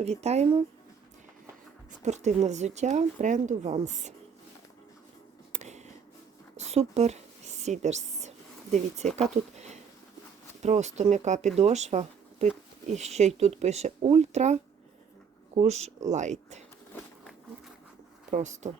Вітаємо! Спортивне взуття бренду Vans. Super Seeders. Дивіться, яка тут просто м'яка підошва. І ще й тут пише Ultra Cush Light. Просто.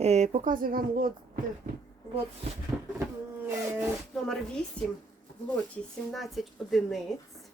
Е, показую вам лот, лот е, номер 8. В лоті 17 одиниць.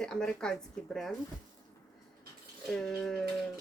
Це американський бренд. Е,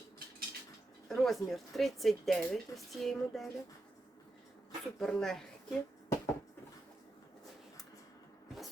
розмір 39 ось цієї моделі. Супер легкі.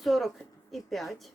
45.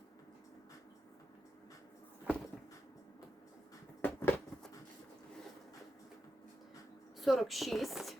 Сорок шість.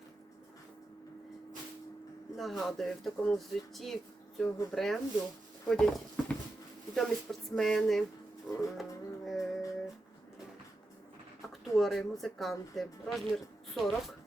Нагадую, в такому взутті цього бренду входять відомі спортсмени, е, актори, музиканти. Розмір 40.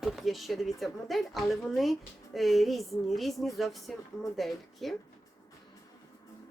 Тут є ще, дивіться, модель, але вони е, різні, різні зовсім модельки.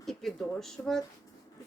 І підошва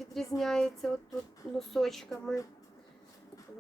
відрізняється от тут носочками.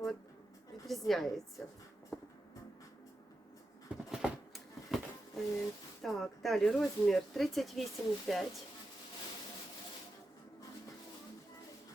От, відрізняється. Е, Так, далі розмір 38,5.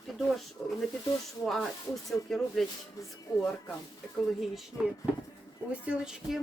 Підош... Не підошву, а устілки роблять з корка. Екологічні устілочки.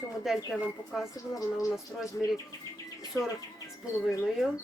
Цю модельку я вам показувала, вона у нас в розмірі 40 з половиною.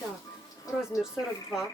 Так, розмір 42.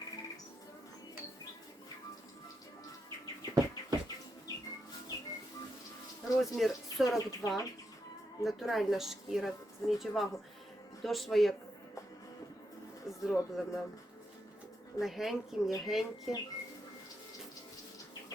Розмір 42. Натуральна шкіра. Зверніть увагу, підошва як зроблена. Легенькі, м'ягенькі,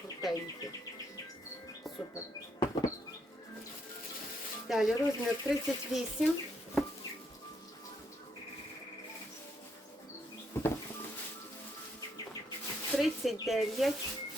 крутенькі. Супер. Далі розмір 38. Тридцять дев'ять.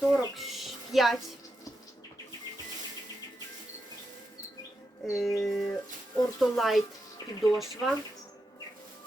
45. Е, Ортолайт підошва.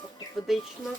Ортопедична.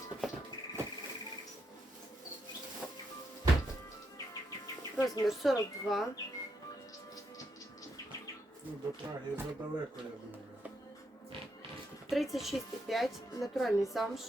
Розмір 42. Ну, до Праги задалеко, я думаю. 36,5. Натуральний замш.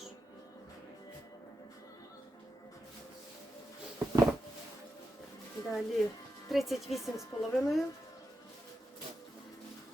Далі 38,5.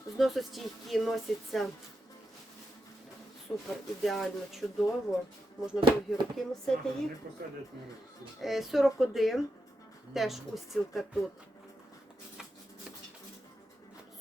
Зносостійкі носяться супер, ідеально, чудово. Можна довгі роки носити їх. Не посадять на вулиці. Е, 41. Теж устілка тут.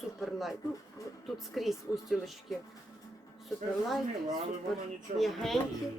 Супер лайт. Ну, тут скрізь устілочки. Супер лайт, супер м'ягенькі.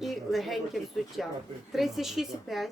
і легеньке взуття. 36,5.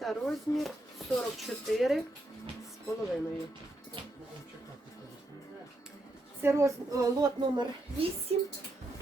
Та розмір 44 з половиною. Це роз... о, лот номер 8,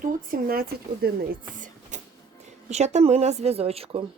тут 17 одиниць. Дівчата, ми на зв'язочку.